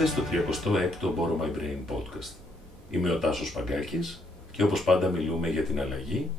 ήρθατε στο 36ο Borrow My Brain podcast. Είμαι ο Τάσος Παγκάκης και όπως πάντα μιλούμε για την αλλαγή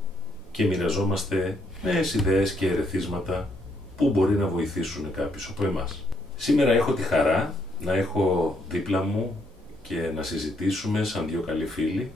και μοιραζόμαστε νέες ιδέες και ερεθίσματα που μπορεί να βοηθήσουν κάποιους από εμάς. Σήμερα έχω τη χαρά να έχω δίπλα μου και να συζητήσουμε σαν δύο καλοί φίλοι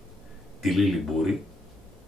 τη Λίλη Μπούρη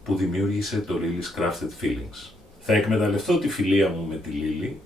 που δημιούργησε το Lily's Crafted Feelings. Θα εκμεταλλευτώ τη φιλία μου με τη Λίλη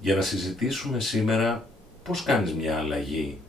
για να συζητήσουμε σήμερα πώς κάνεις μια αλλαγή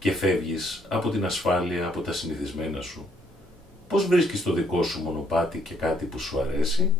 και φεύγεις από την ασφάλεια, από τα συνηθισμένα σου. Πώς βρίσκεις το δικό σου μονοπάτι και κάτι που σου αρέσει;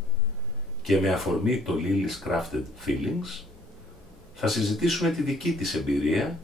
Και με αφορμή το Lily's Crafted Feelings θα συζητήσουμε τη δική της εμπειρία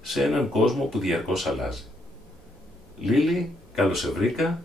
σε έναν κόσμο που διαρκώς αλλάζει. Λίλη, καλώς σε βρήκα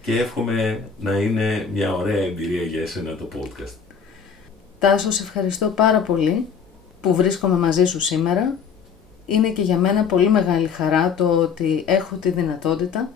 και εύχομαι να είναι μια ωραία εμπειρία για εσένα το podcast. Τάσο, σε ευχαριστώ πάρα πολύ που βρίσκομαι μαζί σου σήμερα. Είναι και για μένα πολύ μεγάλη χαρά το ότι έχω τη δυνατότητα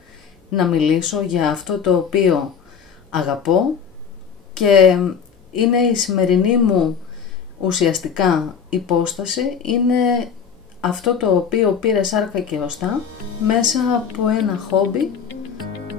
να μιλήσω για αυτό το οποίο αγαπώ και είναι η σημερινή μου ουσιαστικά υπόσταση, είναι αυτό το οποίο πήρε σάρκα και οστά μέσα από ένα χόμπι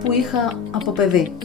που είχα από παιδί.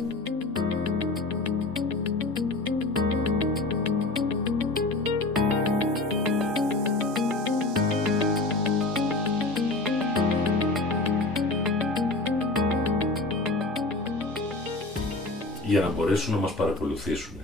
Μπορέσουν να μας παρακολουθήσουν.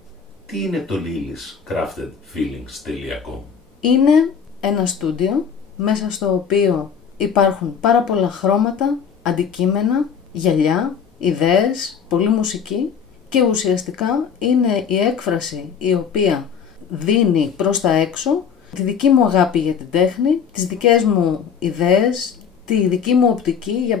Τι είναι το Lily's Crafted Feelings.com Είναι ένα στούντιο μέσα στο οποίο υπάρχουν πάρα πολλά χρώματα, αντικείμενα, γυαλιά, ιδέες, πολλή μουσική και ουσιαστικά είναι η έκφραση η οποία δίνει προς τα έξω τη δική μου αγάπη για την τέχνη, τις δικές μου ιδέες, τη δική μου οπτική για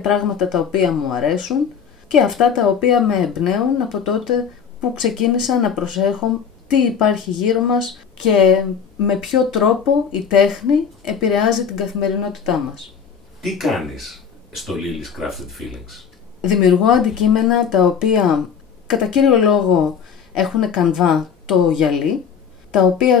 πράγματα τα οποία μου αρέσουν και αυτά τα οποία με εμπνέουν από τότε που ξεκίνησα να προσέχω τι υπάρχει γύρω μας και με ποιο τρόπο η τέχνη επηρεάζει την καθημερινότητά μας. Τι κάνεις στο Lily's Crafted Feelings? Δημιουργώ αντικείμενα τα οποία κατά κύριο λόγο έχουν κανβά το γυαλί, τα οποία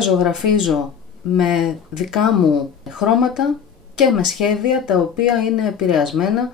ζωγραφίζω με δικά μου χρώματα και με σχέδια τα οποία είναι επηρεασμένα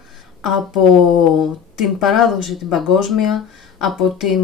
από την παράδοση την παγκόσμια, από την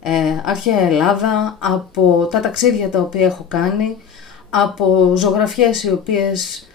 ε, αρχαία Ελλάδα, από τα ταξίδια τα οποία έχω κάνει, από ζωγραφιές οι οποίες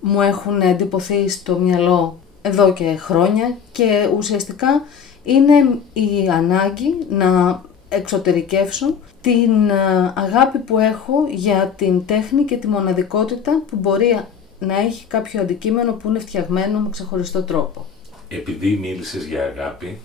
μου έχουν εντυπωθεί στο μυαλό εδώ και χρόνια και ουσιαστικά είναι η ανάγκη να εξωτερικεύσω την ε, αγάπη που έχω για την τέχνη και τη μοναδικότητα που μπορεί να έχει κάποιο αντικείμενο που είναι φτιαγμένο με ξεχωριστό τρόπο. Επειδή μίλησες για αγάπη,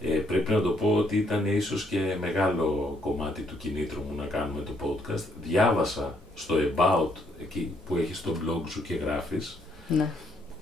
ε, πρέπει να το πω ότι ήταν ίσως και μεγάλο κομμάτι του κινήτρου μου να κάνουμε το podcast. Διάβασα στο About, εκεί που έχεις το blog σου και γράφεις, Ναι.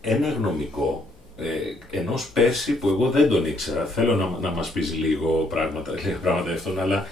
ένα γνωμικό ε, ενός Πέρση που εγώ δεν τον ήξερα. Θέλω να, να μας πεις λίγο πράγματα, λίγα πράγματα γι' αυτόν, αλλά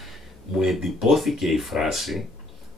μου εντυπώθηκε η φράση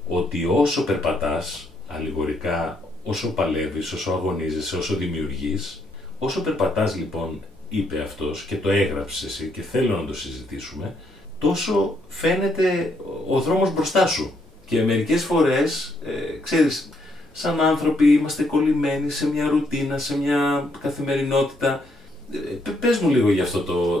ότι όσο περπατάς, αλληγορικά, όσο παλεύεις, όσο αγωνίζεσαι, όσο δημιουργείς, όσο περπατάς λοιπόν, είπε αυτός και το έγραψες εσύ και θέλω να το συζητήσουμε, τόσο φαίνεται ο δρόμος μπροστά σου. Και μερικές φορές, ε, ξέρεις, σαν άνθρωποι είμαστε κολλημένοι σε μια ρουτίνα, σε μια καθημερινότητα. Ε, πε- πες μου λίγο για αυτό το,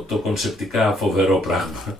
το κονσεπτικά φοβερό πράγμα.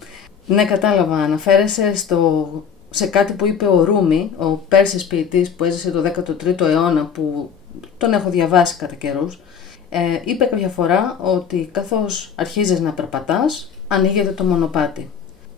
Ναι, κατάλαβα. Αναφέρεσαι στο, σε κάτι που είπε ο Ρούμι, ο Πέρσης ποιητής που έζησε το 13ο αιώνα, που τον έχω διαβάσει κατά καιρούς. Ε, είπε κάποια φορά ότι καθώς αρχίζεις να περπατάς, ανοίγεται το μονοπάτι.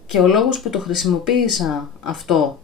Και ο λόγος που το χρησιμοποίησα αυτό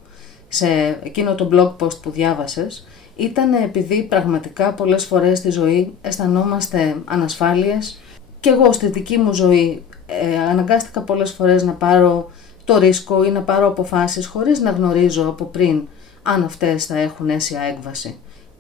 σε εκείνο το blog post που διάβασες, ήταν επειδή πραγματικά πολλές φορές στη ζωή αισθανόμαστε ανασφάλειες και εγώ στη δική μου ζωή ε, αναγκάστηκα πολλές φορές να πάρω το ρίσκο ή να πάρω αποφάσεις χωρίς να γνωρίζω από πριν αν αυτές θα έχουν αίσια έκβαση.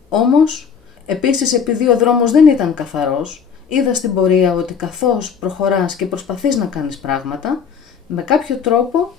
Όμως, επίσης επειδή ο δρόμος δεν ήταν καθαρός, είδα στην πορεία ότι καθώς προχωράς και προσπαθείς να κάνεις πράγματα, με κάποιο τρόπο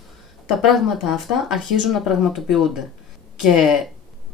τα πράγματα αυτά αρχίζουν να πραγματοποιούνται. Και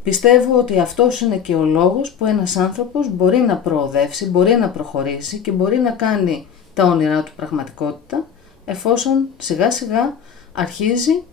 πιστεύω ότι αυτός είναι και ο λόγος που ένας άνθρωπος μπορεί να προοδεύσει, μπορεί να προχωρήσει και μπορεί να κάνει τα όνειρά του πραγματικότητα, εφόσον σιγά σιγά αρχίζει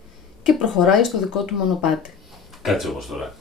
και προχωράει στο δικό του μονοπάτι. Κάτσε όμως τώρα.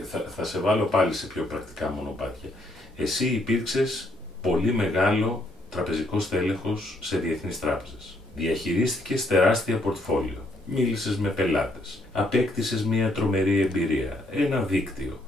Ε, Θα, θα σε βάλω πάλι σε πιο πρακτικά μονοπάτια. Εσύ υπήρξες πολύ μεγάλο τραπεζικός στέλεχος σε διεθνείς τράπεζες. Διαχειρίστηκες τεράστια πορτφόλιο. Μίλησες με πελάτες. Απέκτησες μια τρομερή εμπειρία. Ένα δίκτυο.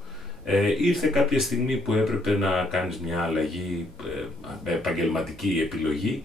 Ε, ήρθε κάποια στιγμή που έπρεπε να κάνεις μια αλλαγή, ε, επαγγελματική επιλογή.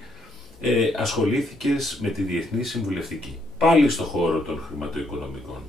Ε, ασχολήθηκες με τη Διεθνή Συμβουλευτική. Πάλι στο χώρο των χρηματοοικονομικών.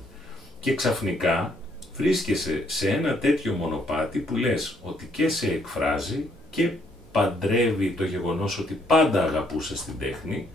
Και ξαφνικά βρίσκεσαι σε ένα τέτοιο μονοπάτι που λες ότι και σε εκφράζει και παντρεύει το γεγονός ότι πάντα αγαπούσες την τέχνη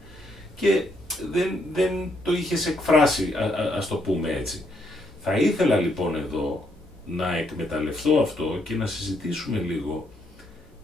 και δεν, δεν το είχες εκφράσει, α, α, ας το πούμε έτσι. Θα ήθελα λοιπόν εδώ να εκμεταλλευτώ αυτό και να συζητήσουμε λίγο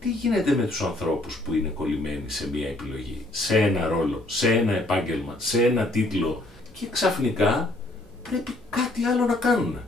τι γίνεται με τους ανθρώπους που είναι κολλημένοι σε μία επιλογή, σε ένα ρόλο, σε ένα επάγγελμα, σε ένα τίτλο και ξαφνικά πρέπει κάτι άλλο να κάνουν.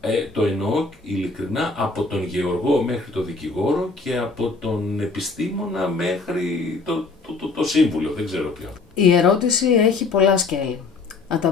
Ε, το εννοώ ειλικρινά από τον γεωργό μέχρι τον δικηγόρο και από τον επιστήμονα μέχρι το, το, το, το σύμβουλο, δεν ξέρω ποιο. Η ερώτηση έχει πολλά σκέλη.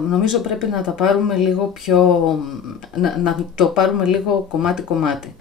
Νομίζω πρέπει να τα πάρουμε λίγο πιο... να, να το πάρουμε λίγο κομμάτι-κομμάτι.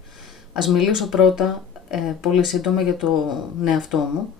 Ας μιλήσω πρώτα ε, πολύ σύντομα για το εαυτό μου.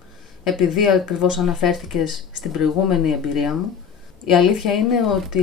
Επειδή ακριβώς αναφέρθηκες στην προηγούμενη εμπειρία μου, η αλήθεια είναι ότι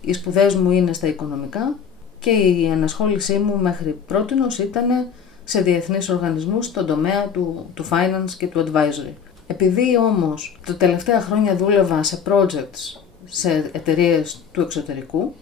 οι σπουδές μου είναι στα οικονομικά και η ενασχόλησή μου μέχρι πρότινος ήταν σε διεθνείς οργανισμούς στον τομέα του, του finance και του advisory. Επειδή όμως τα τελευταία χρόνια δούλευα σε projects σε εταιρείες του εξωτερικού,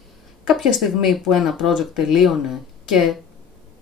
κάποια στιγμή που ένα project τελείωνε και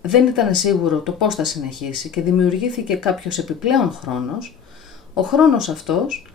δεν ήταν σίγουρο το πώς θα συνεχίσει και δημιουργήθηκε κάποιος επιπλέον χρόνος, ο χρόνος αυτός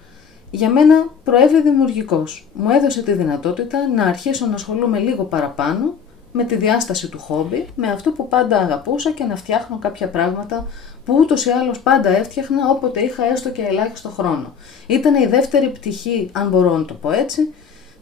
για μένα προέβη δημιουργικός. Μου έδωσε τη δυνατότητα να αρχίσω να ασχολούμαι λίγο παραπάνω με τη διάσταση του χόμπι, με αυτό που πάντα αγαπούσα και να φτιάχνω κάποια πράγματα που ούτως ή άλλως πάντα έφτιαχνα όποτε είχα έστω και ελάχιστο χρόνο. Ήταν η δεύτερη πτυχή, αν μπορώ να το πω έτσι,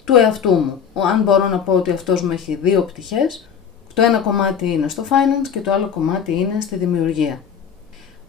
του εαυτού μου. Ο, αν μπορώ να πω ότι αυτός μου έχει δύο πτυχές, το ένα κομμάτι είναι στο finance και το άλλο κομμάτι είναι στη δημιουργία.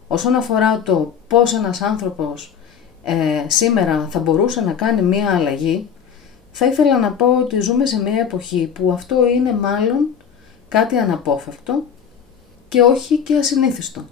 Όσον αφορά το πώς ένας άνθρωπος ε, σήμερα θα μπορούσε να κάνει μία αλλαγή, θα ήθελα να πω ότι ζούμε σε μια εποχή που αυτό είναι μάλλον κάτι αναπόφευκτο και όχι και ασυνήθιστο.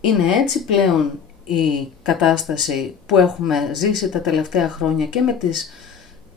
Είναι έτσι πλέον η κατάσταση που έχουμε ζήσει τα τελευταία χρόνια και με τις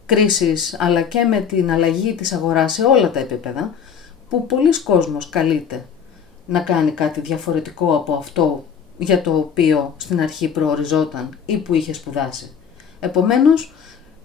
κρίσεις αλλά και με την αλλαγή της αγοράς σε όλα τα επίπεδα που πολλοί κόσμος καλείται να κάνει κάτι διαφορετικό από αυτό για το οποίο στην αρχή προοριζόταν ή που είχε σπουδάσει. Επομένως,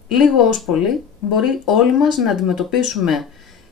λίγο ως πολύ μπορεί όλοι μας να αντιμετωπίσουμε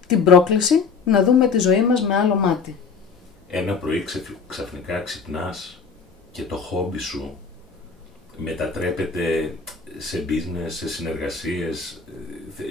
την πρόκληση να δούμε τη ζωή μας με άλλο μάτι. Ένα πρωί ξαφνικά ξυπνάς και το χόμπι σου μετατρέπεται σε business, σε συνεργασίες.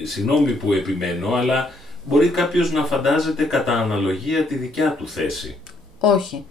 Ε, συγγνώμη που επιμένω, αλλά μπορεί κάποιος να φαντάζεται κατά αναλογία τη δικιά του θέση. Όχι.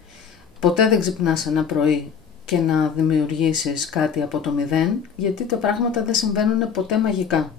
Ποτέ δεν ξυπνάς ένα πρωί και να δημιουργήσεις κάτι από το μηδέν, γιατί τα πράγματα δεν συμβαίνουν ποτέ μαγικά.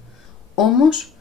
Όμως,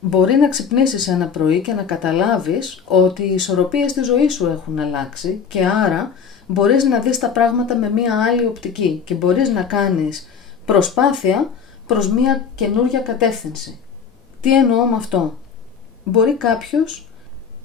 μπορεί να ξυπνήσεις ένα πρωί και να καταλάβεις ότι οι ισορροπίες στη ζωής σου έχουν αλλάξει και άρα μπορείς να δεις τα πράγματα με μία άλλη οπτική και μπορείς να κάνεις προσπάθεια προς μία καινούρια κατεύθυνση. Τι εννοώ με αυτό; Μπορεί κάποιος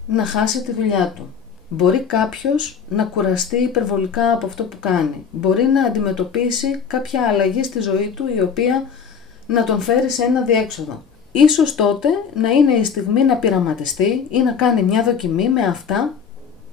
να χάσει τη δουλειά του Μπορεί κάποιος να κουραστεί υπερβολικά από αυτό που κάνει. Μπορεί να αντιμετωπίσει κάποια αλλαγή στη ζωή του η οποία να τον φέρει σε ένα διέξοδο. Ίσως τότε να είναι η στιγμή να πειραματιστεί ή να κάνει μια δοκιμή με αυτά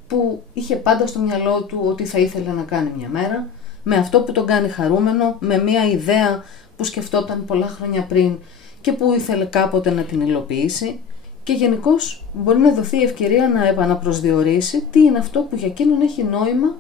που είχε πάντα στο μυαλό του ότι θα ήθελε να κάνει μια μέρα, με αυτό που τον κάνει χαρούμενο, με μια ιδέα που σκεφτόταν πολλά χρόνια πριν και που ήθελε κάποτε να την υλοποιήσει και γενικώς μπορεί να δοθεί ευκαιρία να επαναπροσδιορίσει τι είναι αυτό που για εκείνον έχει νόημα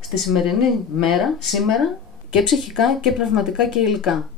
στη σημερινή μέρα, σήμερα και ψυχικά και πνευματικά και υλικά.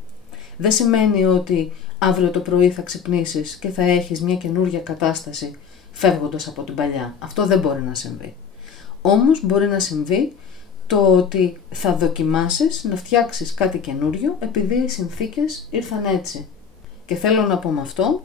Δεν σημαίνει ότι αύριο το πρωί θα ξυπνήσεις και θα έχεις μια καινούργια κατάσταση φεύγοντας από την παλιά. Αυτό δεν μπορεί να συμβεί. Όμως μπορεί να συμβεί το ότι θα δοκιμάσεις να φτιάξεις κάτι καινούριο επειδή οι συνθήκες ήρθαν έτσι. Και θέλω να πω με αυτό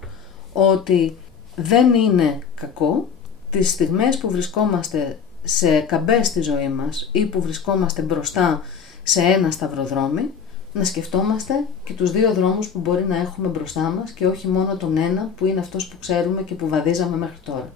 ότι δεν είναι κακό τις στιγμές που βρισκόμαστε σε καμπές στη ζωή μας ή που βρισκόμαστε μπροστά σε ένα σταυροδρόμι, να σκεφτόμαστε και τους δύο δρόμους που μπορεί να έχουμε μπροστά μας και όχι μόνο τον ένα που είναι αυτός που ξέρουμε και που βαδίζαμε μέχρι τώρα.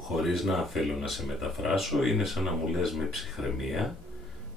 Χωρίς να θέλω να σε μεταφράσω, είναι σαν να μου λες με ψυχραιμία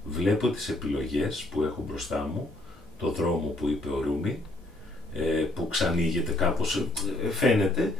βλέπω τις επιλογές που έχω μπροστά μου, το δρόμο που είπε ο Ρούμι, ε, που ξανοίγεται κάπως, ε, φαίνεται,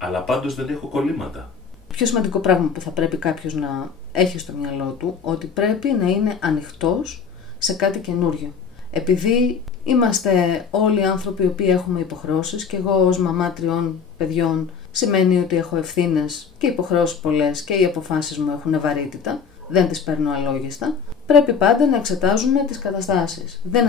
αλλά πάντως δεν έχω κολλήματα. Πιο σημαντικό πράγμα που θα πρέπει κάποιος να έχει στο μυαλό του, ότι πρέπει να είναι ανοιχτός σε κάτι καινούριο. Επειδή είμαστε όλοι άνθρωποι οι οποίοι έχουμε υποχρεώσεις και εγώ ως μαμά τριών παιδιών σημαίνει ότι έχω ευθύνες και υποχρεώσεις πολλές και οι αποφάσεις μου έχουν βαρύτητα, δεν τις παίρνω αλόγιστα, πρέπει πάντα να εξετάζουμε τις καταστάσεις. Δεν,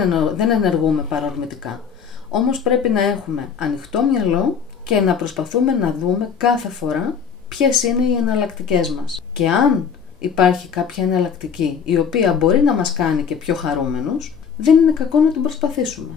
εννο, δεν ενεργούμε παρορμητικά. Όμως πρέπει να έχουμε ανοιχτό μυαλό και να προσπαθούμε να δούμε κάθε φορά ποιες είναι οι εναλλακτικές μας. Και αν υπάρχει κάποια εναλλακτική η οποία μπορεί να μας κάνει και πιο χαρούμενους, δεν είναι κακό να την προσπαθήσουμε.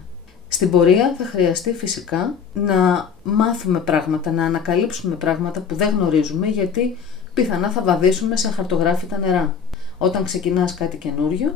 Στην πορεία θα χρειαστεί φυσικά να μάθουμε πράγματα, να ανακαλύψουμε πράγματα που δεν γνωρίζουμε γιατί πιθανά θα βαδίσουμε σε χαρτογράφητα νερά. Όταν ξεκινάς κάτι καινούριο,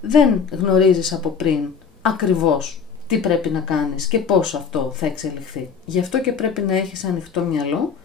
δεν γνωρίζεις από πριν ακριβώς τι πρέπει να κάνεις και πώς αυτό θα εξελιχθεί. Γι' αυτό και πρέπει να έχεις ανοιχτό μυαλό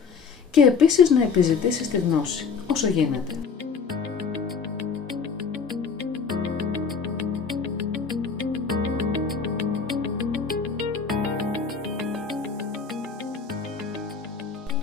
και επίσης να επιζητήσεις τη γνώση, όσο γίνεται.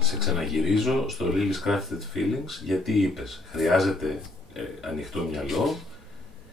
Σε ξαναγυρίζω στο Lily's Crafted Feelings γιατί είπες χρειάζεται ε, ανοιχτό μυαλό,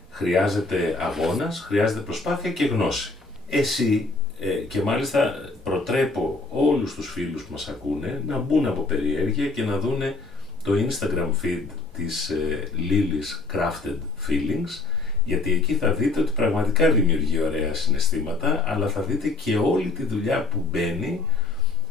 χρειάζεται αγώνας, χρειάζεται προσπάθεια και γνώση. Εσύ ε, και μάλιστα προτρέπω όλους τους φίλους που μας ακούνε να μπουν από περιέργεια και να δούνε το Instagram feed της ε, Lily's Crafted Feelings γιατί εκεί θα δείτε ότι πραγματικά δημιουργεί ωραία συναισθήματα αλλά θα δείτε και όλη τη δουλειά που μπαίνει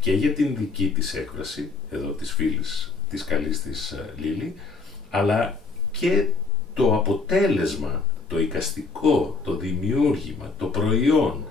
και για την δική της έκφραση εδώ της φίλης της καλής της Λίλη αλλά και το αποτέλεσμα, το οικαστικό, το δημιούργημα, το προϊόν,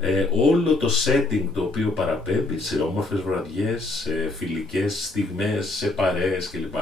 ε, όλο το setting το οποίο παραπέμπει σε όμορφες βραδιές, σε φιλικές στιγμές, σε παρέες κλπ.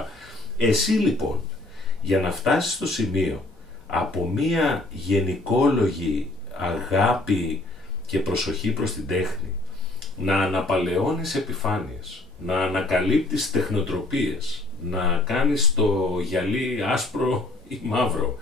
Εσύ λοιπόν, για να φτάσεις στο σημείο από μία γενικόλογη αγάπη και προσοχή προς την τέχνη, να αναπαλαιώνεις επιφάνειες, να ανακαλύπτεις τεχνοτροπίες, να κάνεις το γυαλί άσπρο ή μαύρο,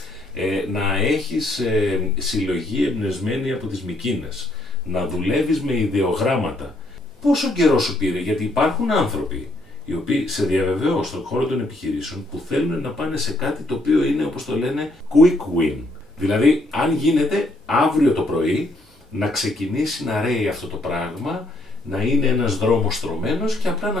ε, να έχεις ε, συλλογή εμπνευσμένη από τις Μικίνες, να δουλεύεις με ιδεογράμματα. Πόσο καιρό σου πήρε, γιατί υπάρχουν άνθρωποι οι οποίοι σε διαβεβαιώ στον χώρο των επιχειρήσεων που θέλουν να πάνε σε κάτι το οποίο είναι όπως το λένε quick win. Δηλαδή αν γίνεται αύριο το πρωί να ξεκινήσει να ρέει αυτό το πράγμα, να είναι ένας δρόμος στρωμένος και απλά να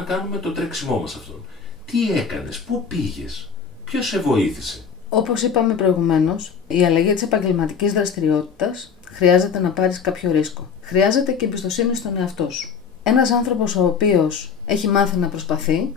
κάνουμε το τρέξιμό μας αυτόν. Τι έκανες, πού πήγες, ποιος σε βοήθησε; Όπως είπαμε προηγουμένως, η αλλαγή της επαγγελματικής δραστηριότητας χρειάζεται να πάρεις κάποιο ρίσκο. Χρειάζεται και εμπιστοσύνη στον εαυτό σου. Ένας άνθρωπος ο οποίος έχει μάθει να προσπαθεί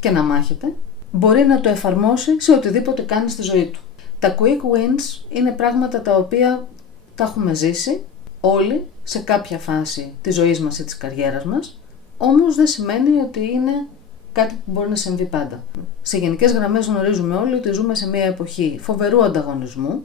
και να μάχεται, μπορεί να το εφαρμόσει σε οτιδήποτε κάνει στη ζωή του. Τα quick wins είναι πράγματα τα οποία τα έχουμε ζήσει όλοι σε κάποια φάση της ζωής μας ή της καριέρας μας, όμως δεν σημαίνει ότι είναι κάτι που μπορεί να συμβεί πάντα. Σε γενικές γραμμές γνωρίζουμε όλοι ότι ζούμε σε μια εποχή φοβερού ανταγωνισμού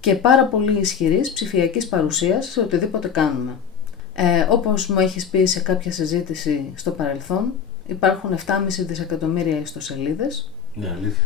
και πάρα πολύ ισχυρής ψηφιακής παρουσίας σε οτιδήποτε κάνουμε. Ε, όπως μου έχεις πει σε κάποια συζήτηση στο παρελθόν, υπάρχουν 7,5 δισεκατομμύρια ιστοσελίδες. Ναι, αλήθεια.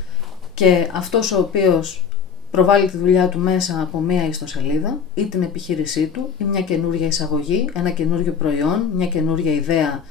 Και αυτός ο οποίος προβάλλει τη δουλειά του μέσα από μία ιστοσελίδα ή την επιχείρησή του ή μια καινούργια εισαγωγή, ένα καινούργιο προϊόν, μια καινούργια ιδέα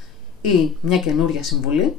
ή μια καινούργια συμβουλή,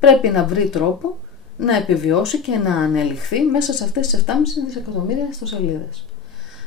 πρέπει να βρει τρόπο να επιβιώσει και να ανελιχθεί μέσα σε αυτές τις 7,5 δισεκατομμύρια ιστοσελίδες.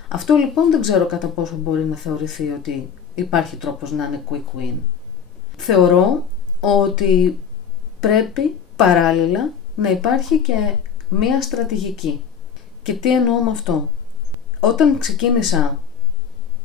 Αυτό λοιπόν δεν ξέρω κατά πόσο μπορεί να θεωρηθεί ότι υπάρχει τρόπος να είναι quick win. Θεωρώ ότι πρέπει παράλληλα να υπάρχει και μία στρατηγική. Και τι εννοώ με αυτό; Όταν ξεκίνησα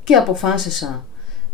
και αποφάσισα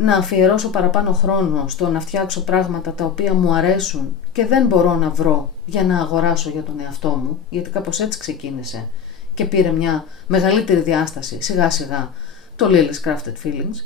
να αφιερώσω παραπάνω χρόνο στο να φτιάξω πράγματα τα οποία μου αρέσουν και δεν μπορώ να βρω για να αγοράσω για τον εαυτό μου, γιατί κάπως έτσι ξεκίνησε και πήρε μια μεγαλύτερη διάσταση σιγά σιγά το Lily's Crafted Feelings,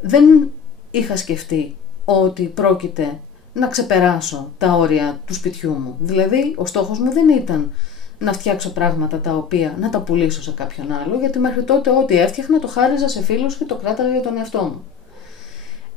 δεν είχα σκεφτεί ότι πρόκειται να ξεπεράσω τα όρια του σπιτιού μου. Δηλαδή, ο στόχος μου δεν ήταν να φτιάξω πράγματα τα οποία να τα πουλήσω σε κάποιον άλλο, γιατί μέχρι τότε ό,τι έφτιαχνα το χάριζα σε φίλους και το κράταγα για τον εαυτό μου.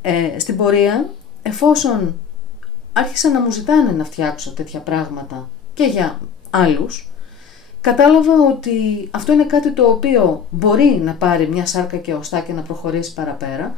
Ε, στην πορεία, εφόσον άρχισα να μου ζητάνε να φτιάξω τέτοια πράγματα και για άλλους, κατάλαβα ότι αυτό είναι κάτι το οποίο μπορεί να πάρει μια σάρκα και οστά και να προχωρήσει παραπέρα,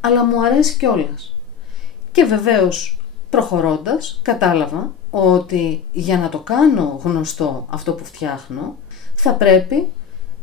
αλλά μου αρέσει κιόλας. Και βεβαίως προχωρώντας κατάλαβα ότι για να το κάνω γνωστό αυτό που φτιάχνω θα πρέπει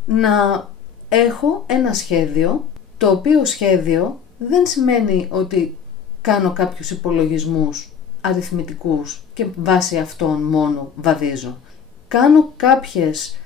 να έχω ένα σχέδιο το οποίο σχέδιο δεν σημαίνει ότι κάνω κάποιους υπολογισμούς αριθμητικούς και βάσει αυτών μόνο βαδίζω. Κάνω κάποιες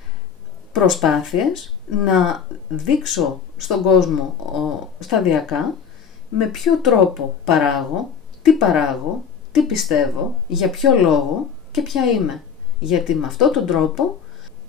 προσπάθειες να δείξω στον κόσμο σταδιακά με ποιο τρόπο παράγω, τι παράγω, τι πιστεύω, για ποιο λόγο και ποια είμαι. Γιατί με αυτόν τον τρόπο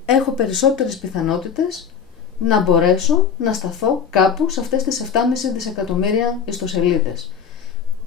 έχω περισσότερες πιθανότητες να μπορέσω να σταθώ κάπου σε αυτές τις 7,5 δισεκατομμύρια ιστοσελίδες.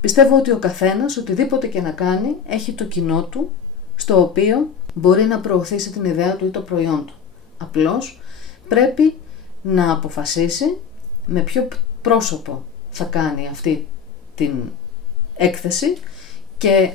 Πιστεύω ότι ο καθένας, οτιδήποτε και να κάνει, έχει το κοινό του, στο οποίο μπορεί να προωθήσει την ιδέα του ή το προϊόν του. Απλώς πρέπει να αποφασίσει με ποιο πρόσωπο θα κάνει αυτή την έκθεση και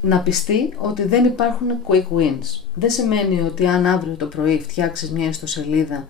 να πιστεί ότι δεν υπάρχουν quick wins. Δεν σημαίνει ότι αν αύριο το πρωί φτιάξεις μια ιστοσελίδα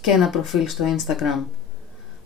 και ένα προφίλ στο Instagram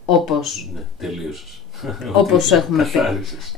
όπως, ναι, τελείωσες. όπως έχουμε πει,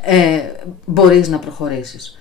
ε, μπορείς να προχωρήσεις.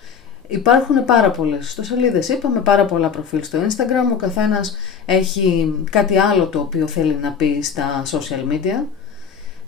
Υπάρχουν πάρα πολλές ιστοσελίδες, είπαμε πάρα πολλά προφίλ στο Instagram, ο καθένας έχει κάτι άλλο το οποίο θέλει να πει στα social media.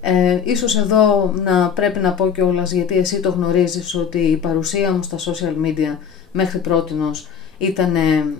Ε, ίσως εδώ να πρέπει να πω κιόλας γιατί εσύ το γνωρίζεις ότι η παρουσία μου στα social media μέχρι πρότινος ήταν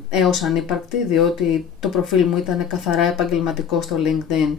έως ανύπαρκτη διότι το προφίλ μου ήταν καθαρά επαγγελματικό στο LinkedIn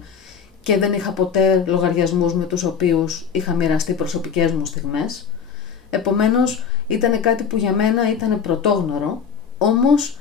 και δεν είχα ποτέ λογαριασμούς με τους οποίους είχα μοιραστεί προσωπικές μου στιγμές. Επομένως ήταν κάτι που για μένα ήταν πρωτόγνωρο, όμως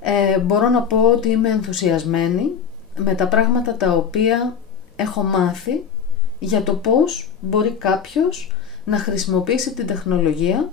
ε, μπορώ να πω ότι είμαι ενθουσιασμένη με τα πράγματα τα οποία έχω μάθει για το πώς μπορεί κάποιος να χρησιμοποιήσει την τεχνολογία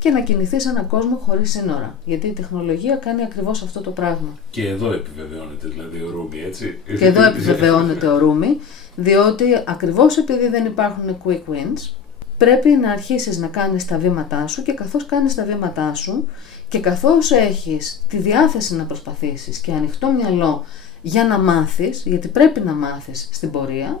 και να κινηθεί σε έναν κόσμο χωρίς σύνορα. Γιατί η τεχνολογία κάνει ακριβώς αυτό το πράγμα. Και εδώ επιβεβαιώνεται δηλαδή ο Ρούμι, έτσι. Και εδώ επιβεβαιώνεται ο Ρούμι, διότι ακριβώς επειδή δεν υπάρχουν quick wins, πρέπει να αρχίσεις να κάνεις τα βήματά σου και καθώς κάνεις τα βήματά σου και καθώς έχεις τη διάθεση να προσπαθήσεις και ανοιχτό μυαλό για να μάθεις, γιατί πρέπει να μάθεις στην πορεία,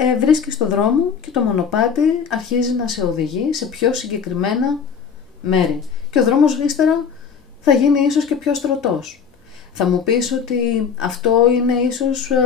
ε, βρίσκεις το δρόμο και το μονοπάτι αρχίζει να σε οδηγεί σε πιο συγκεκριμένα μέρη. Και ο δρόμος ύστερα θα γίνει ίσως και πιο στρωτός. Θα μου πεις ότι αυτό είναι ίσως ε,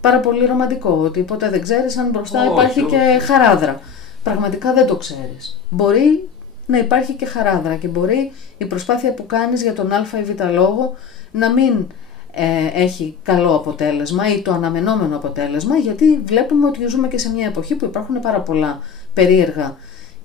πάρα πολύ ρομαντικό, ότι ποτέ δεν ξέρεις αν μπροστά υπάρχει και χαράδρα. Πραγματικά δεν το ξέρεις. Μπορεί να υπάρχει και χαράδρα και μπορεί η προσπάθεια που κάνεις για τον α ή β λόγο να μην ε, έχει καλό αποτέλεσμα ή το αναμενόμενο αποτέλεσμα γιατί βλέπουμε ότι ζούμε και σε μια εποχή που υπάρχουν πάρα πολλά περίεργα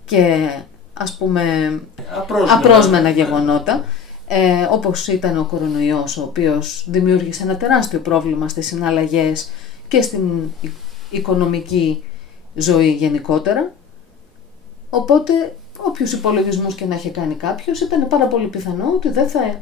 και ας πούμε απρόσμενα, γεγονότα. Ε, όπως ήταν ο κορονοϊός ο οποίος δημιούργησε ένα τεράστιο πρόβλημα στις συναλλαγές και στην οικονομική ζωή γενικότερα. Οπότε όποιους υπολογισμούς και να έχει κάνει κάποιος ήταν πάρα πολύ πιθανό ότι δεν θα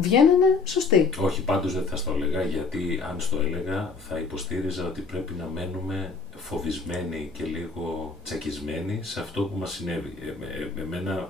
βγαίνανε σωστοί. Όχι, πάντως δεν θα στο έλεγα, γιατί αν στο έλεγα θα υποστήριζα ότι πρέπει να μένουμε φοβισμένοι και λίγο τσακισμένοι σε αυτό που μας συνέβη. Ε, ε, εμένα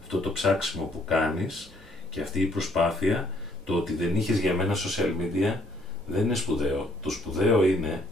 αυτό το ψάξιμο που κάνεις και αυτή η προσπάθεια, το ότι δεν είχες για μένα social media δεν είναι σπουδαίο. Το σπουδαίο είναι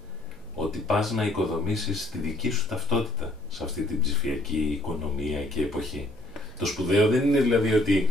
ότι πας να οικοδομήσεις τη δική σου ταυτότητα σε αυτή την ψηφιακή οικονομία και εποχή. Το σπουδαίο δεν είναι δηλαδή ότι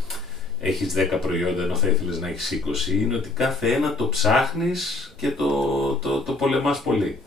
έχεις 10 προϊόντα ενώ θα ήθελες να έχεις 20, είναι ότι κάθε ένα το ψάχνεις και το, το, το πολεμάς πολύ.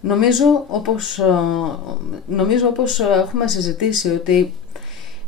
Νομίζω όπως, ε, νομίζω όπως έχουμε συζητήσει ότι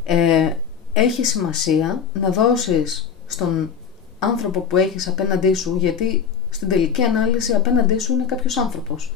ε, έχει σημασία να δώσεις στον άνθρωπο που έχεις απέναντί σου, γιατί στην τελική ανάλυση απέναντί σου είναι κάποιος άνθρωπος.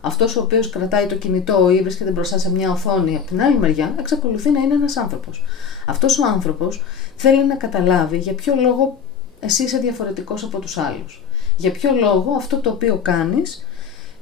Αυτός ο οποίος κρατάει το κινητό ή βρίσκεται μπροστά σε μια οθόνη από την άλλη μεριά, εξακολουθεί να είναι ένας άνθρωπος. Αυτός ο άνθρωπος θέλει να καταλάβει για ποιο λόγο εσύ είσαι διαφορετικός από τους άλλους. Για ποιο λόγο αυτό το οποίο κάνεις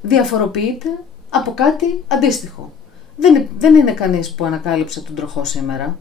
διαφοροποιείται από κάτι αντίστοιχο. Δεν, δεν είναι κανείς που ανακάλυψε τον τροχό σήμερα.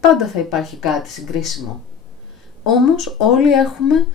Πάντα θα υπάρχει κάτι συγκρίσιμο. Όμως όλοι έχουμε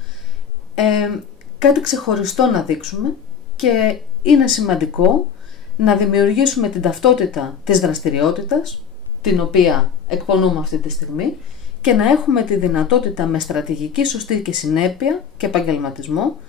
ε, κάτι ξεχωριστό να δείξουμε και είναι σημαντικό να δημιουργήσουμε την ταυτότητα της δραστηριότητας, την οποία εκπονούμε αυτή τη στιγμή, και να έχουμε τη δυνατότητα με στρατηγική σωστή και συνέπεια και επαγγελματισμό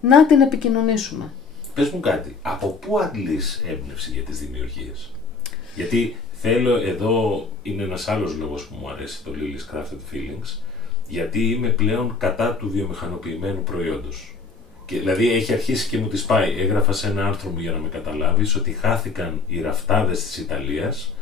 να την επικοινωνήσουμε. Πες μου κάτι, από πού αντλείς έμπνευση για τις δημιουργίες; Γιατί θέλω εδώ, είναι ένας άλλος λόγος που μου αρέσει το Lily's Crafted Feelings, γιατί είμαι πλέον κατά του βιομηχανοποιημένου προϊόντος. Και, δηλαδή έχει αρχίσει και μου τη πάει. Έγραφα σε ένα άρθρο μου για να με καταλάβεις ότι χάθηκαν οι ραφτάδες της Ιταλίας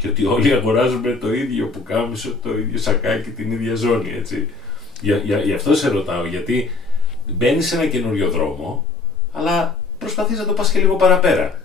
και ότι όλοι αγοράζουμε το ίδιο που κάμισο, το ίδιο σακάκι, την ίδια ζώνη, έτσι. Για, για, γι' αυτό σε ρωτάω, γιατί μπαίνεις σε ένα καινούριο δρόμο, αλλά προσπαθείς να το πας και λίγο παραπέρα.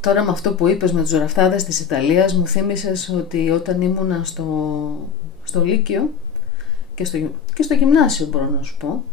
Τώρα με αυτό που είπες με τους ραφτάδες της Ιταλίας μου θύμισες ότι όταν ήμουνα στο, στο Λύκειο και στο, και στο γυμνάσιο μπορώ να σου πω,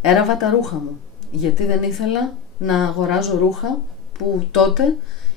έραβα τα ρούχα μου γιατί δεν ήθελα να αγοράζω ρούχα που τότε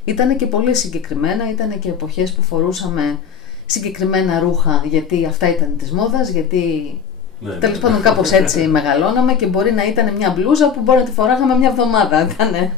ήταν και πολύ συγκεκριμένα, ήταν και εποχές που φορούσαμε συγκεκριμένα ρούχα γιατί αυτά ήταν της μόδας, γιατί ναι, Τέλος ναι. πάντων, κάπως έτσι μεγαλώναμε και μπορεί να ήταν μια μπλούζα που μπορεί να τη φοράγαμε μια εβδομάδα.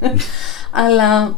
Αλλά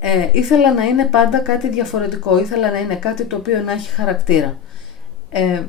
ε, ήθελα να είναι πάντα κάτι διαφορετικό. Ήθελα να είναι κάτι το οποίο να έχει χαρακτήρα. Ε,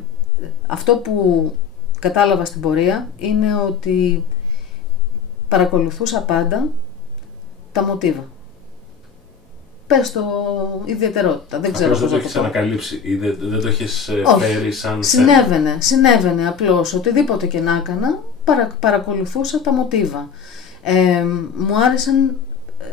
αυτό που κατάλαβα στην πορεία είναι ότι παρακολουθούσα πάντα τα μοτίβα. Πες το ιδιαιτερότητα, δεν ξέρω πώς δεν το έχεις ανακαλύψει ή δεν, δεν το έχεις ε, φέρει σαν συνέβαινε, συνέβαινε απλώς. Οτιδήποτε και να έκανα, παρα, παρακολουθούσα τα μοτίβα. Ε, μου, άρεσαν,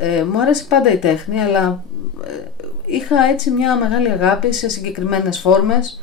ε, μου άρεσε πάντα η τέχνη, αλλά ε, είχα έτσι μια μεγάλη αγάπη σε συγκεκριμένες φόρμες.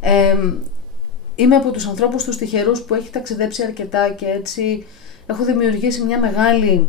Ε, είμαι από τους ανθρώπους τους τυχερούς που έχει ταξιδέψει αρκετά και έτσι έχω δημιουργήσει μια μεγάλη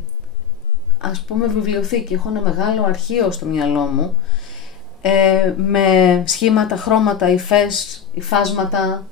ας πούμε βιβλιοθήκη, έχω ένα μεγάλο αρχείο στο μυαλό μου ε, με σχήματα, χρώματα, υφές, υφάσματα,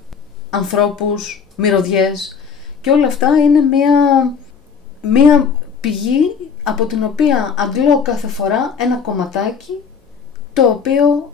ανθρώπους, μυρωδιές και όλα αυτά είναι μια, μια πηγή από την οποία αντλώ κάθε φορά ένα κομματάκι το οποίο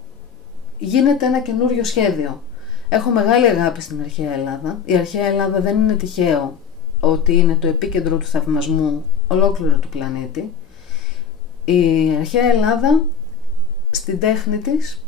γίνεται ένα καινούριο σχέδιο. Έχω μεγάλη αγάπη στην αρχαία Ελλάδα. Η αρχαία Ελλάδα δεν είναι τυχαίο ότι είναι το επίκεντρο του θαυμασμού ολόκληρου του πλανήτη. Η αρχαία Ελλάδα στην τέχνη της,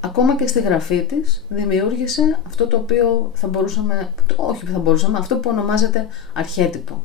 ακόμα και στη γραφή της, δημιούργησε αυτό το οποίο θα μπορούσαμε, όχι θα μπορούσαμε, αυτό που ονομάζεται αρχέτυπο.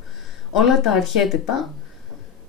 Όλα τα αρχέτυπα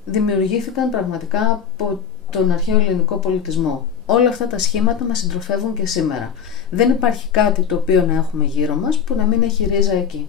δημιουργήθηκαν πραγματικά από τον αρχαίο ελληνικό πολιτισμό. Όλα αυτά τα σχήματα μας συντροφεύουν και σήμερα. Δεν υπάρχει κάτι το οποίο να έχουμε γύρω μας που να μην έχει ρίζα εκεί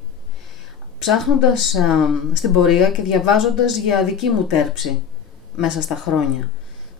ψάχνοντας στην πορεία και διαβάζοντας για δική μου τέρψη μέσα στα χρόνια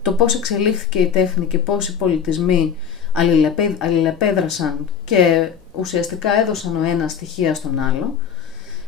το πώς εξελίχθηκε η τέχνη και πώς οι πολιτισμοί αλληλεπέδρασαν και ουσιαστικά έδωσαν ο ένας στοιχεία στον άλλο,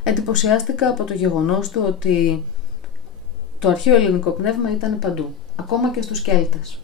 εντυπωσιάστηκα από το γεγονός του ότι το αρχαίο ελληνικό πνεύμα ήταν παντού, ακόμα και στους Κέλτες,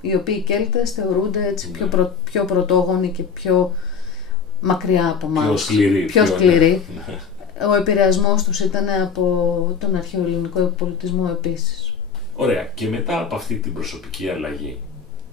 οι οποίοι οι Κέλτες θεωρούνται έτσι πιο, προ, πιο πρωτόγονοι και πιο μακριά από εμάς. Πιο σκληροί. Πιο σκληροί. Ναι ο επηρεασμός τους ήταν από τον αρχαίο ελληνικό πολιτισμό επίσης. Ωραία. Και μετά από αυτή την προσωπική αλλαγή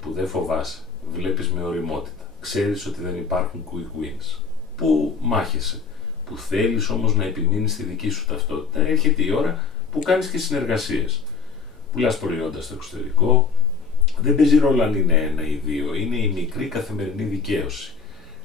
που δεν φοβάσαι, βλέπεις με οριμότητα, ξέρεις ότι δεν υπάρχουν quick wins, που μάχεσαι, που θέλεις όμως να επιμείνεις στη δική σου ταυτότητα, έρχεται η ώρα που κάνεις και συνεργασίες. Πουλάς προϊόντα στο εξωτερικό, δεν παίζει ρόλο αν είναι ένα ή δύο, είναι η μικρή καθημερινή δικαίωση.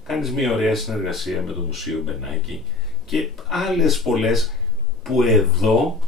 Κάνεις μια ωραία συνεργασία με το Μουσείο Μπενάκη, και άλλες πολλές που εδώ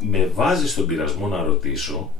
με βάζει στον πειρασμό να ρωτήσω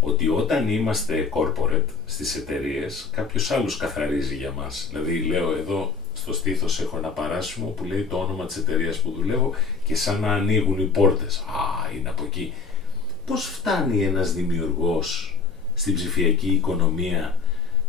ότι όταν είμαστε corporate στις εταιρείες, κάποιος άλλος καθαρίζει για μας. Δηλαδή λέω εδώ στο στήθος έχω ένα παράσημο που λέει το όνομα της εταιρείας που δουλεύω και σαν να ανοίγουν οι πόρτες. Α, είναι από εκεί. Πώς φτάνει ένας δημιουργός στην ψηφιακή οικονομία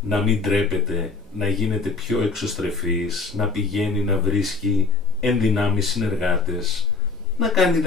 να μην τρέπεται, να γίνεται πιο εξωστρεφής, να πηγαίνει να βρίσκει ενδυνάμει συνεργάτες, να κάνει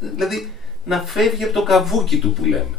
δηλαδή να φεύγει από το καβούκι του που λέμε.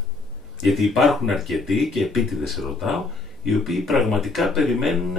Γιατί υπάρχουν αρκετοί και επίτηδες σε ρωτάω, οι οποίοι πραγματικά περιμένουν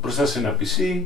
μπροστά σε ένα PC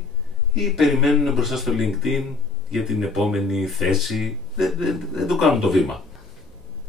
ή περιμένουν μπροστά στο LinkedIn για την επόμενη θέση. Δεν, δεν, δεν το κάνουν το βήμα.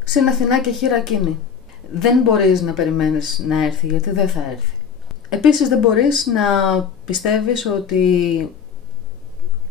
Στην Αθηνά και χείρα εκείνη. Δεν μπορείς να περιμένεις να έρθει γιατί δεν θα έρθει. Επίσης δεν μπορείς να πιστεύεις ότι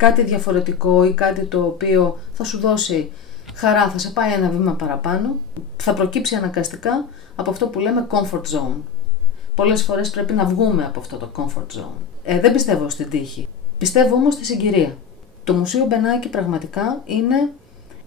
κάτι διαφορετικό ή κάτι το οποίο θα σου δώσει χαρά, θα σε πάει ένα βήμα παραπάνω, θα προκύψει αναγκαστικά από αυτό που λέμε comfort zone. πολλές φορές πρέπει να βγούμε από αυτό το comfort zone. Ε, δεν πιστεύω στην τύχη. Πιστεύω όμως στη συγκυρία. Το Μουσείο Μπενάκη πραγματικά είναι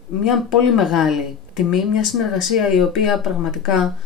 μια πολύ μεγάλη τιμή, μια συνεργασία η οποία πραγματικά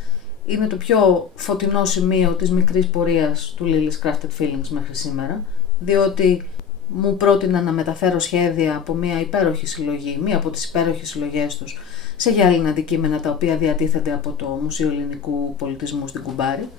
είναι το πιο φωτεινό σημείο της μικρής πορείας του Lily's Crafted Feelings μέχρι σήμερα, διότι μου πρότεινα να μεταφέρω σχέδια από μια υπέροχη συλλογή, μία από τις υπέροχες συλλογές τους, σε γυάλινα αντικείμενα τα οποία διατίθενται από το Μουσείο Ελληνικού Πολιτισμού στην Κουμπάρη.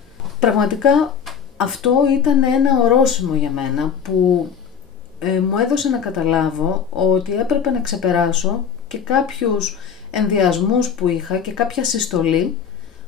Πραγματικά αυτό ήταν ένα ορόσημο για μένα που ε, μου έδωσε να καταλάβω ότι έπρεπε να ξεπεράσω και κάποιους ενδιασμούς που είχα και κάποια συστολή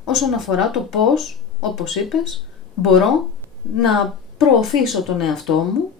όσον αφορά το πώς, όπως είπες, μπορώ να προωθήσω τον εαυτό μου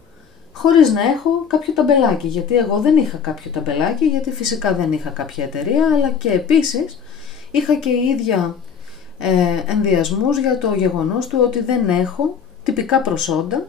χωρίς να έχω κάποιο ταμπελάκι. Γιατί εγώ δεν είχα κάποιο ταμπελάκι, γιατί φυσικά δεν είχα κάποια εταιρεία, αλλά και επίσης είχα και η ίδια ε, ενδιασμούς για το γεγονός του ότι δεν έχω τυπικά προσόντα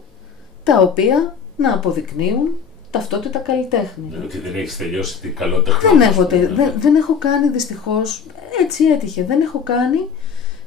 τα οποία να αποδεικνύουν ταυτότητα καλλιτέχνη. Ναι, ότι δεν έχεις τελειώσει την καλό Δεν έχω, δεν, δεν έχω κάνει δυστυχώς, έτσι έτυχε, δεν έχω κάνει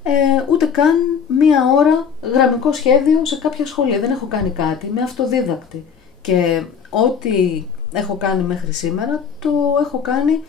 ε, ούτε καν μία ώρα γραμμικό σχέδιο σε κάποια σχολεία. Δεν έχω κάνει κάτι, με αυτοδίδακτη. Και ό,τι έχω κάνει μέχρι σήμερα το έχω κάνει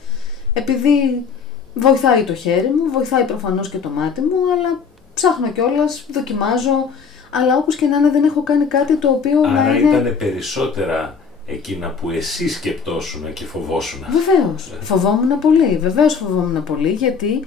επειδή βοηθάει το χέρι μου, βοηθάει προφανώς και το μάτι μου, αλλά ψάχνω κιόλας, δοκιμάζω, αλλά όπως και να είναι δεν έχω κάνει κάτι το οποίο Άρα να είναι... ήταν περισσότερα εκείνα που εσύ σκεπτόσουν και φοβόσουν. Βεβαίως. Φοβόμουν πολύ. Βεβαίως φοβόμουν πολύ γιατί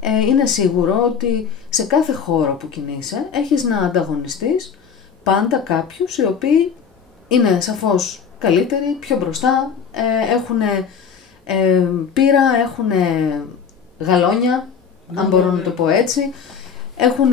ε, είναι σίγουρο ότι σε κάθε χώρο που κινείσαι έχεις να ανταγωνιστείς πάντα κάποιους οι οποίοι είναι σαφώς καλύτεροι, πιο μπροστά, ε, έχουν ε, πείρα, έχουν γαλόνια, αν μπορώ να το πω έτσι, έχουν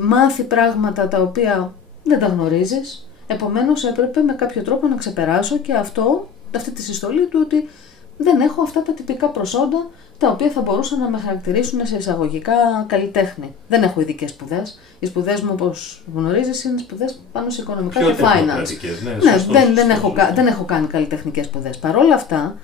μάθει πράγματα τα οποία δεν τα γνωρίζεις, επομένως έπρεπε με κάποιο τρόπο να ξεπεράσω και αυτό, αυτή τη συστολή του ότι δεν έχω αυτά τα τυπικά προσόντα τα οποία θα μπορούσαν να με χαρακτηρίσουν σε εισαγωγικά καλλιτέχνη. Δεν έχω ειδικές σπουδές. Οι σπουδές μου, όπως γνωρίζεις, είναι σπουδές πάνω σε οικονομικά Πιο και finance. Ναι, ναι σωστός, δεν, δεν, σωστός, έχω, ναι. δεν έχω κάνει καλλιτεχνικές σπουδές. Παρ' όλα αυτά,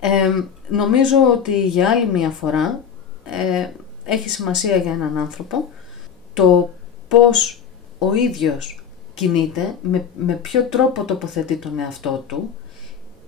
ε, νομίζω ότι για άλλη μία φορά ε, έχει σημασία για έναν άνθρωπο το πώς ο ίδιος κινείται, με, με ποιο τρόπο τοποθετεί τον εαυτό του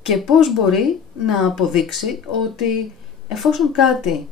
και πώς μπορεί να αποδείξει ότι εφόσον κάτι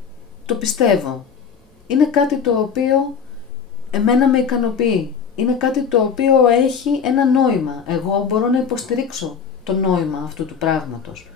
το πιστεύω, είναι κάτι το οποίο εμένα με ικανοποιεί, είναι κάτι το οποίο έχει ένα νόημα, εγώ μπορώ να υποστηρίξω το νόημα αυτού του πράγματος.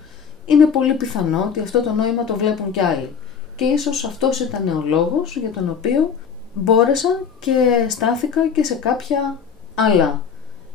Είναι πολύ πιθανό ότι αυτό το νόημα το βλέπουν κι άλλοι. Και ίσως αυτός ήταν ο λόγος για τον οποίο μπόρεσα και στάθηκα και σε κάποια άλλα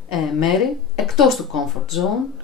ε, μέρη, εκτός του comfort zone,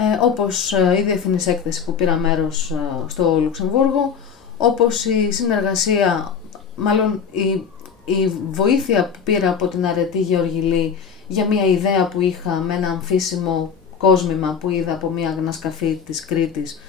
ε, όπως ε, η διεθνής έκθεση που πήρα μέρος ε, στο Λουξεμβούργο, όπως η συνεργασία, μάλλον η, η βοήθεια που πήρα από την αρετή Γεωργιλή για μια ιδέα που είχα με ένα αμφίσιμο κόσμημα που είδα από μια ανασκαφή της Κρήτης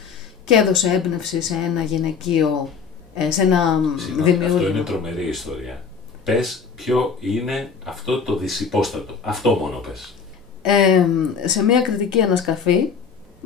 και έδωσε έμπνευση σε ένα γυναικείο, ε, σε ένα Συγγνώμη, δημιούργημα. Αυτό είναι τρομερή ιστορία. Πες ποιο είναι αυτό το δυσυπόστατο. Αυτό μόνο πες. Ε, σε μια κριτική ανασκαφή,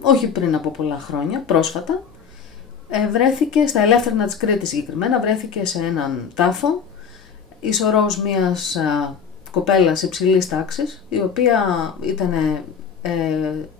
όχι πριν από πολλά χρόνια, πρόσφατα, ε, βρέθηκε στα ελεύθερα της Κρήτης συγκεκριμένα, βρέθηκε σε έναν τάφο, ισορρός μιας α, κοπέλας υψηλής τάξης, η οποία ήταν ε,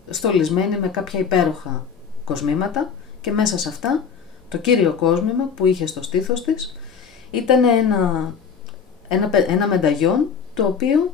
στολισμένη με κάποια υπέροχα κοσμήματα και μέσα σε αυτά το κύριο κόσμημα που είχε στο στήθος της ήταν ένα, ένα, πε- ένα μενταγιόν το οποίο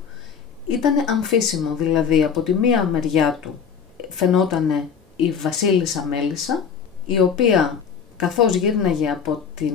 ήταν αμφίσιμο, δηλαδή από τη μία μεριά του φαινόταν η βασίλισσα Μέλισσα, η οποία καθώς γύρναγε από την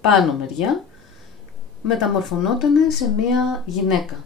πάνω μεριά, μεταμορφωνόταν σε μία γυναίκα.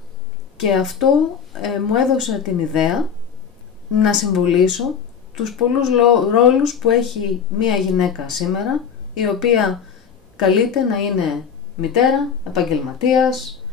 Και αυτό ε, μου έδωσε την ιδέα να συμβολήσω τους πολλούς λο- ρόλους που έχει μία γυναίκα σήμερα, η οποία καλείται να είναι μητέρα, επαγγελματίας,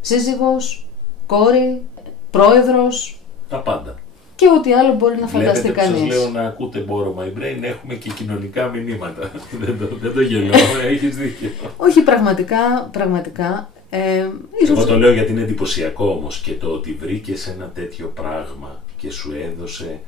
σύζυγος, κόρη, πρόεδρος Τα πάντα. και ό,τι άλλο μπορεί να φανταστεί Βλέπετε που σας κανείς. λέω να ακούτε Borrow My Brain, έχουμε και κοινωνικά μηνύματα. δεν, το, δεν το γελώ, έχεις δίκιο. Όχι πραγματικά, πραγματικά. Ε, ίσως... Εγώ το λέω γιατί είναι εντυπωσιακό όμως και το ότι βρήκες ένα τέτοιο πράγμα και σου έδωσε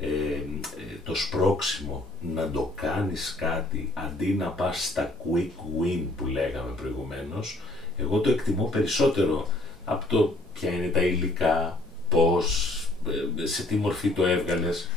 ε, ε, το σπρώξιμο να το κάνεις κάτι αντί να πας στα quick win που λέγαμε προηγουμένως, εγώ το εκτιμώ περισσότερο από το ποια είναι τα υλικά, πώς, ε, σε τι μορφή το έβγαλες.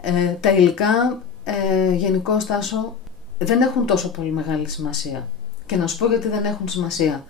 Ε, τα υλικά ε, γενικώ Τάσο δεν έχουν τόσο πολύ μεγάλη σημασία. Και να σου πω γιατί δεν έχουν σημασία.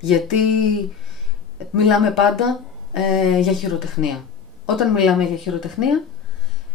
Γιατί μιλάμε πάντα ε, για χειροτεχνία. Όταν μιλάμε για χειροτεχνία,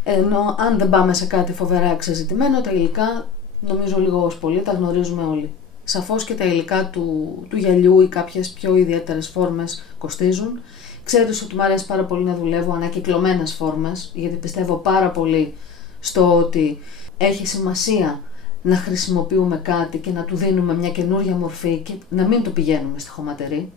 ενώ αν δεν πάμε σε κάτι φοβερά εξεζητημένο, τα υλικά νομίζω λίγο ως πολύ τα γνωρίζουμε όλοι. Σαφώς και τα υλικά του, του γυαλιού ή κάποιες πιο ιδιαίτερες φόρμες κοστίζουν. Ξέρεις ότι μου αρέσει πάρα πολύ να δουλεύω ανακυκλωμένες φόρμες, γιατί πιστεύω πάρα πολύ στο ότι έχει σημασία να χρησιμοποιούμε κάτι και να του δίνουμε μια καινούρια μορφή και να μην το πηγαίνουμε στη χωματερή.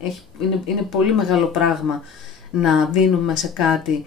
Έχει, είναι, είναι πολύ μεγάλο πράγμα να δίνουμε σε κάτι,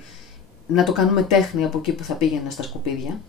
να το κάνουμε τέχνη από εκεί που θα πήγαινε στα σκουπίδια.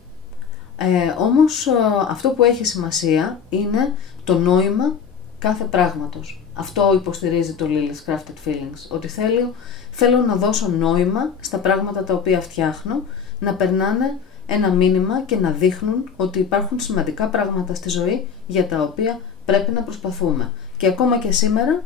Ε, όμως ε, αυτό που έχει σημασία είναι το νόημα κάθε πράγματος. Αυτό υποστηρίζει το Lily's Crafted Feelings, ότι θέλω, θέλω να δώσω νόημα στα πράγματα τα οποία φτιάχνω, να περνάνε ένα μήνυμα και να δείχνουν ότι υπάρχουν σημαντικά πράγματα στη ζωή για τα οποία πρέπει να προσπαθούμε. Και ακόμα και σήμερα,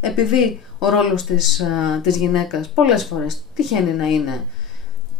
επειδή ο ρόλος της, α, της γυναίκας πολλές φορές τυχαίνει να είναι,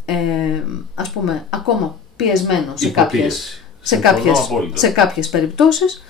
ε, ας πούμε, ακόμα πιεσμένος σε κάποιες, σε, κάποιες, σε κάποιες περιπτώσεις,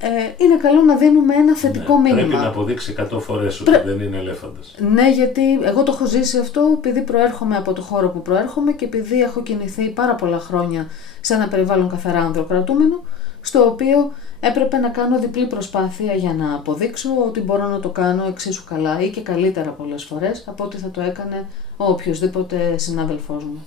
ε, είναι καλό να δίνουμε ένα θετικό ναι, μήνυμα. Πρέπει να αποδείξει 100 φορές ότι δεν είναι ελέφαντας. Ναι, γιατί εγώ το έχω ζήσει αυτό επειδή προέρχομαι από το χώρο που προέρχομαι και επειδή έχω κινηθεί πάρα πολλά χρόνια σε ένα περιβάλλον καθαρά ανδροκρατούμενο, στο οποίο έπρεπε να κάνω διπλή προσπάθεια για να αποδείξω ότι μπορώ να το κάνω εξίσου καλά ή και καλύτερα πολλές φορές από ότι θα το έκανε ο οποιοδήποτε συνάδελφός μου.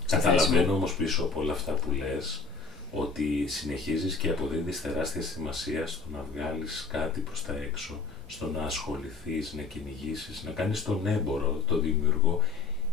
Καταλαβαίνω όμως πίσω από όλα αυτά που λες ότι συνεχίζεις και αποδίδεις τεράστια σημασία στο να βγάλεις κάτι προς τα έξω, στο να ασχοληθείς, να κυνηγήσεις, να κάνεις τον έμπορο, το δημιουργό,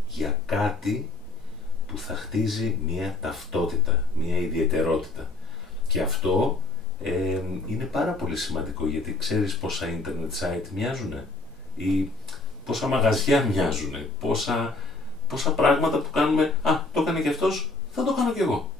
για κάτι που θα χτίζει μία ταυτότητα, μία ιδιαιτερότητα. Και αυτό ε, είναι πάρα πολύ σημαντικό γιατί ξέρεις πόσα internet site μοιάζουν ή πόσα μαγαζιά μοιάζουν, πόσα, πόσα πράγματα που κάνουμε, α, το έκανε και αυτός, θα το κάνω κι εγώ.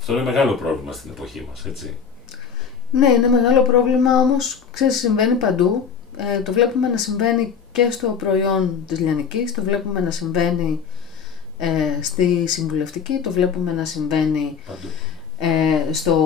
Αυτό είναι μεγάλο πρόβλημα στην εποχή μας, έτσι. Ναι, είναι μεγάλο πρόβλημα, όμως ξέρεις συμβαίνει παντού. Ε, το βλέπουμε να συμβαίνει και στο προϊόν της λιανικής, το βλέπουμε να συμβαίνει ε, στη συμβουλευτική, το βλέπουμε να συμβαίνει ε, στο,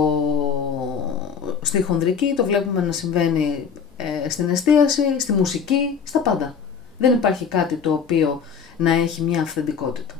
στη χονδρική, το βλέπουμε να συμβαίνει ε, στην εστίαση, στη μουσική, στα πάντα. Δεν υπάρχει κάτι το οποίο να έχει μια αυθεντικότητα.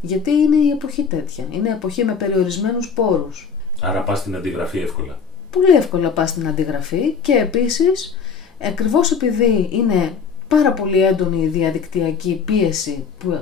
Γιατί είναι η εποχή τέτοια. Είναι εποχή με περιορισμένους πόρους. Άρα πας στην αντιγραφή εύκολα. Πολύ εύκολα πας στην αντιγραφή και επίσης, ακριβώς επειδή είναι πάρα πολύ έντονη η διαδικτυακή πίεση που,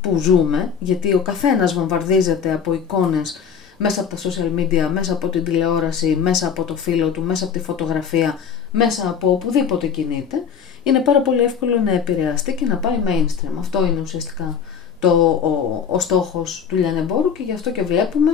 που ζούμε, γιατί ο καθένας βομβαρδίζεται από εικόνες μέσα από τα social media, μέσα από την τηλεόραση, μέσα από το φίλο του, μέσα από τη φωτογραφία, μέσα από οπουδήποτε κινείται, είναι πάρα πολύ εύκολο να επηρεαστεί και να πάει mainstream. Αυτό είναι ουσιαστικά το, ο, ο στόχος του λιανεμπόρου και γι' αυτό και βλέπουμε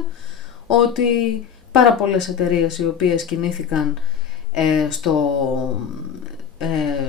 ότι πάρα πολλές εταιρείες οι οποίες κινήθηκαν ε, στο, ε,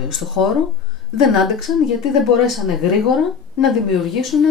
στο χώρο δεν άντεξαν γιατί δεν μπορέσανε γρήγορα να δημιουργήσουν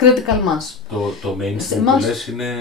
critical mass. Το, το mainstream που λες είναι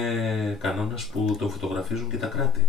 κανόνας που το φωτογραφίζουν και τα κράτη.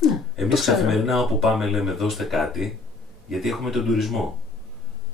Ναι, Εμείς καθημερινά όπου πάμε λέμε δώστε κάτι γιατί έχουμε τον τουρισμό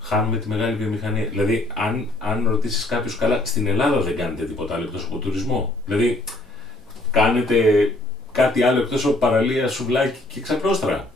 χάνουμε τη μεγάλη βιομηχανία. Δηλαδή, αν, αν ρωτήσεις κάποιους καλά, στην Ελλάδα δεν κάνετε τίποτα άλλο εκτός από τουρισμό. Δηλαδή, κάνετε κάτι άλλο εκτός από παραλία, σουβλάκι και ξαπρόστρα.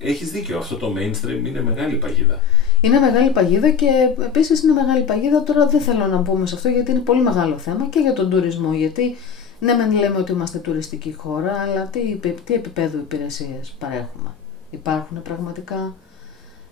Ε, Έχεις δίκιο. Αυτό το mainstream είναι μεγάλη παγίδα. Είναι μεγάλη παγίδα και επίσης είναι μεγάλη παγίδα. Τώρα δεν θέλω να μπούμε σε αυτό γιατί είναι πολύ μεγάλο θέμα και για τον τουρισμό. Γιατί ναι, μεν λέμε ότι είμαστε τουριστική χώρα, αλλά τι, τι επίπεδο υπηρεσίες παρέχουμε. Υπάρχουν πραγματικά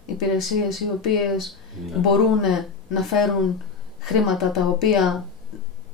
υπηρεσίες οι οποίες ναι. μπορούν να φέρουν χρήματα τα οποία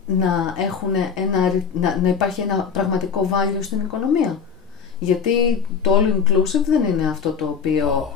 να, έχουν ένα, να, να υπάρχει ένα πραγματικό value στην οικονομία. Γιατί το all inclusive δεν είναι αυτό το οποίο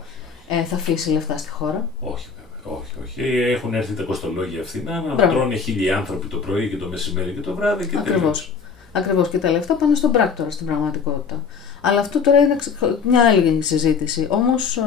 ε, θα αφήσει λεφτά στη χώρα. Όχι, βέβαια. Όχι, όχι. Έχουν έρθει τα κοστολόγια φθηνά να Μπράβο. τρώνε χίλιοι άνθρωποι το πρωί και το μεσημέρι και το βράδυ και Ακριβώς. Ακριβώς και τα λεφτά πάνε στον πράκτορα στην πραγματικότητα. Αλλά αυτό τώρα είναι μια άλλη συζήτηση. Όμως,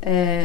ε,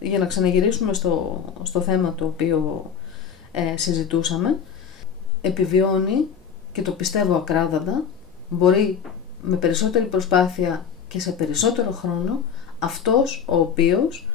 για να ξαναγυρίσουμε στο, στο θέμα το οποίο ε, συζητούσαμε, επιβιώνει και το πιστεύω ακράδαντα, μπορεί με περισσότερη προσπάθεια και σε περισσότερο χρόνο αυτός ο οποίος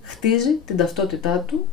χτίζει την ταυτότητά του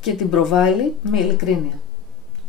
και την προβάλλει με ειλικρίνεια.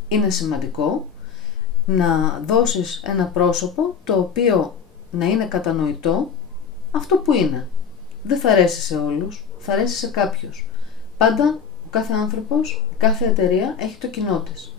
Είναι σημαντικό να δώσεις ένα πρόσωπο το οποίο να είναι κατανοητό αυτό που είναι. Δεν θα αρέσει σε όλους, θα αρέσει σε κάποιους. Πάντα ο κάθε άνθρωπος, κάθε εταιρεία έχει το κοινό της.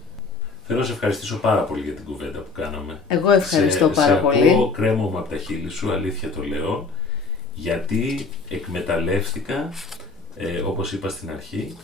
Θέλω να σε ευχαριστήσω πάρα πολύ για την κουβέντα που κάναμε. Εγώ ευχαριστώ σε, πάρα σε πολύ. Ακούω κρέμωμα από τα χείλη σου, αλήθεια το λέω, γιατί εκμεταλλεύτηκα, ε, όπως είπα στην αρχή,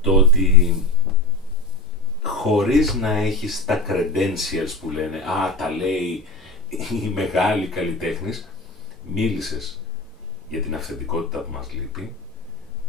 το ότι χωρίς να έχεις τα credentials που λένε «Α, τα λέει η μεγάλη καλλιτέχνης», μίλησες για την αυθεντικότητα που μας λείπει,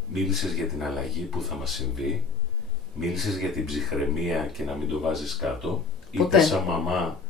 μίλησες για την αλλαγή που θα μας συμβεί, μίλησες για την ψυχραιμία και να μην το βάζεις κάτω, Ποτέ. είτε σαν μαμά,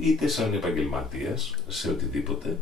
είτε σαν επαγγελματίας, σε οτιδήποτε.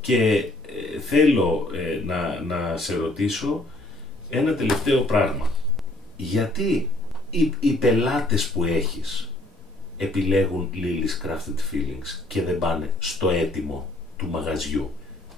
Και ε, θέλω ε, να, να σε ρωτήσω ένα τελευταίο πράγμα. Γιατί οι, οι πελάτες που έχεις επιλέγουν Lily's Crafted Feelings και δεν πάνε στο έτοιμο του μαγαζιού.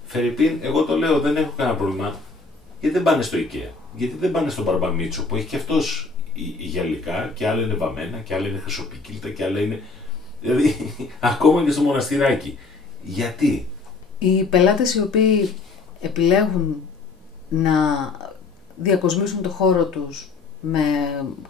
Φερρυπίν, εγώ το λέω, δεν έχω κανένα πρόβλημα. Γιατί δεν πάνε στο IKEA; Γιατί δεν πάνε στον Μπαρμπαμίτσο που έχει και αυτός η- η γυαλικά και άλλα είναι βαμμένα και άλλα είναι χρυσοπικίλτα και άλλα είναι... Δηλαδή, ακόμα και στο μοναστηράκι. Γιατί; Οι πελάτες οι οποίοι επιλέγουν να διακοσμήσουν το χώρο τους με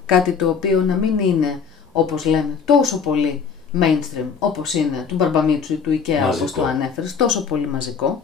κάτι το οποίο να μην είναι, όπως λέμε, τόσο πολύ mainstream, όπως είναι του Μπαρμπαμίτσου ή του IKEA, όπως Μαζικό. το ανέφερες, τόσο πολύ μαζικό,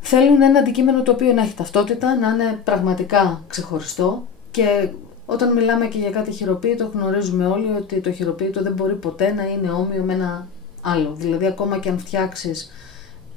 θέλουν ένα αντικείμενο το οποίο να έχει ταυτότητα, να είναι πραγματικά ξεχωριστό και όταν μιλάμε και για κάτι χειροποίητο γνωρίζουμε όλοι ότι το χειροποίητο δεν μπορεί ποτέ να είναι όμοιο με ένα άλλο. Δηλαδή ακόμα και αν φτιάξεις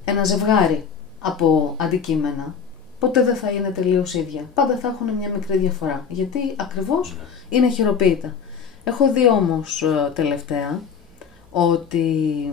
ένα ζευγάρι από αντικείμενα, ποτέ δεν θα είναι τελείως ίδια. Πάντα θα έχουν μια μικρή διαφορά, γιατί ακριβώς είναι χειροποίητα. Έχω δει όμως ε, τελευταία ότι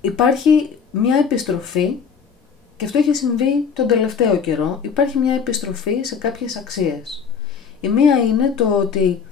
υπάρχει μια επιστροφή και αυτό έχει συμβεί τον τελευταίο καιρό. Υπάρχει μια επιστροφή σε κάποιες αξίες. Η μία είναι το ότι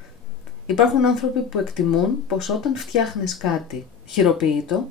υπάρχουν άνθρωποι που εκτιμούν πως όταν φτιάχνεις κάτι χειροποίητο,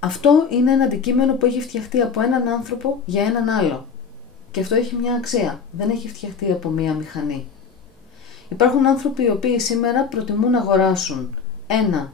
αυτό είναι ένα αντικείμενο που έχει φτιαχτεί από έναν άνθρωπο για έναν άλλο. Και αυτό έχει μια αξία. Δεν έχει φτιαχτεί από μία μηχανή. Υπάρχουν άνθρωποι οι οποίοι σήμερα προτιμούν να αγοράσουν ένα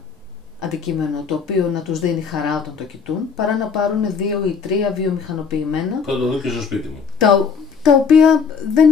αντικείμενο το οποίο να τους δίνει χαρά όταν το κοιτούν, παρά να πάρουν δύο ή τρία βιομηχανοποιημένα, Θα το δω και στο σπίτι μου. τα, τα οποία δεν,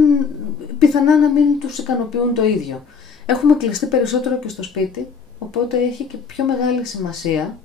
πιθανά να μην τους ικανοποιούν το ίδιο. Έχουμε κλειστεί περισσότερο και στο σπίτι, οπότε έχει και πιο μεγάλη σημασία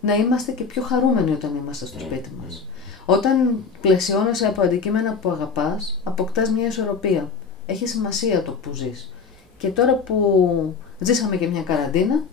να είμαστε και πιο χαρούμενοι όταν είμαστε στο σπίτι μας. Όταν πλαισιώνεσαι από αντικείμενα που αγαπάς, αποκτάς μια ισορροπία. Έχει σημασία το που ζεις. Και τώρα που ζήσαμε και μια καραντίνα,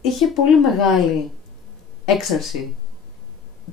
είχε πολύ μεγάλη έξαρση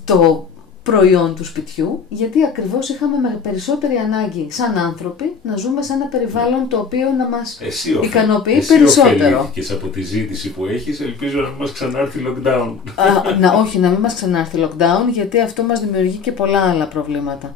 το προϊόν του σπιτιού, γιατί ακριβώς είχαμε με περισσότερη ανάγκη σαν άνθρωποι να ζούμε σε ένα περιβάλλον το οποίο να μας Εσύ, οφε- ικανοποιεί εσύ περισσότερο. ωφελήθηκες από τη ζήτηση που έχεις, ελπίζω να μην μας ξανάρθει lockdown. Α, να, όχι, να μην μας ξανάρθει lockdown, γιατί αυτό μας δημιουργεί και πολλά άλλα προβλήματα.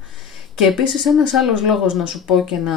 Και επίσης ένας άλλος λόγος να σου πω και να,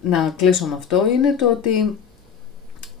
να κλείσω με αυτό είναι το ότι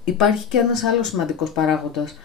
υπάρχει και ένας άλλος σημαντικός παράγοντας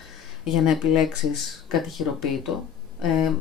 για να επιλέξεις κάτι χειροποίητο ε,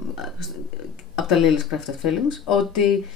από τα Lily's Crafted Feelings, ότι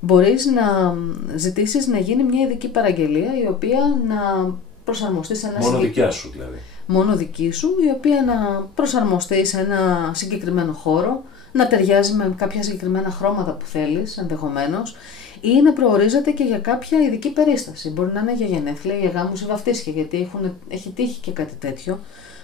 μπορείς να ζητήσεις να γίνει μια ειδική παραγγελία η οποία να προσαρμοστεί σε ένα Μόνο συγκεκ- δικιά σου δηλαδή. μόνο δική σου, η οποία να προσαρμοστεί σε ένα συγκεκριμένο χώρο, να ταιριάζει με κάποια συγκεκριμένα χρώματα που θέλεις ενδεχομένως ή να προορίζεται και για κάποια ειδική περίσταση. Μπορεί να είναι για γενέθλια, για γάμους ή βαφτίσια, γιατί έχουν, έχει τύχει και κάτι τέτοιο,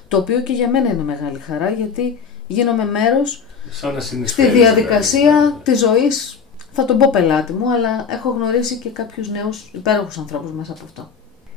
το οποίο και για μένα είναι μεγάλη χαρά, γιατί γίνομαι μέρος Σαν να στη συνεισφέρεις, διαδικασία δηλαδή. της ζωής, θα τον πω πελάτη μου, αλλά έχω γνωρίσει και κάποιους νέους υπέροχους ανθρώπους μέσα από αυτό.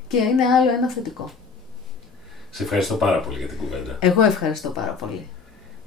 Και είναι άλλο ένα θετικό. Σε ευχαριστώ πάρα πολύ για την κουβέντα. Εγώ ευχαριστώ πάρα πολύ.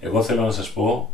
Εγώ θέλω να σας πω,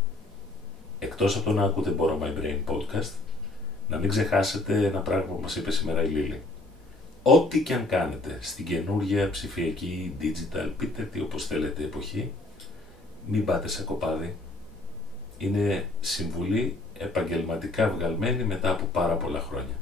εκτός από το να ακούτε Borrow My Brain podcast, να μην ξεχάσετε ένα πράγμα που μας είπε σήμερα η Λίλη. Ό,τι και αν κάνετε στην καινούργια ψηφιακή digital, πείτε τι όπως θέλετε εποχή, μην πάτε σε κοπάδι. Είναι συμβουλή επαγγελματικά βγαλμένη μετά από πάρα πολλά χρόνια.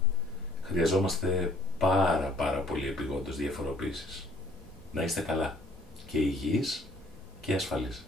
Χρειαζόμαστε πάρα πάρα πολύ επιγόντως διαφοροποίησεις. Να είστε καλά και υγιείς και ασφαλής.